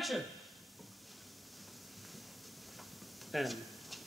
Action! En,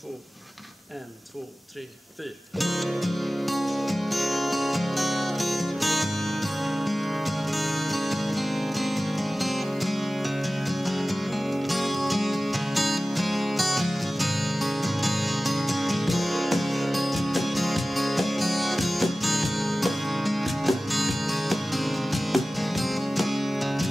två, en, två, tre, fyra.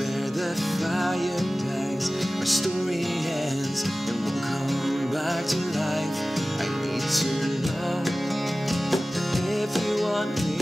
where the fire dies, our story ends, and we'll come back to life. I need to know if you want me.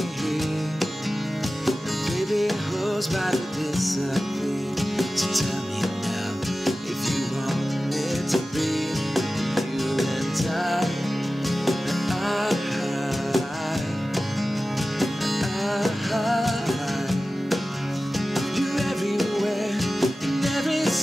Baby, holds by the distance.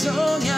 song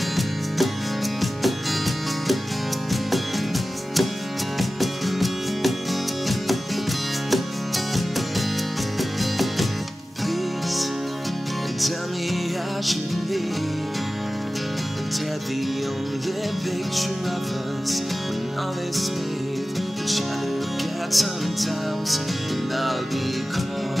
the only picture of us when all is made. The shadow gets sometimes, and I'll be calm.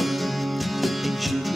And you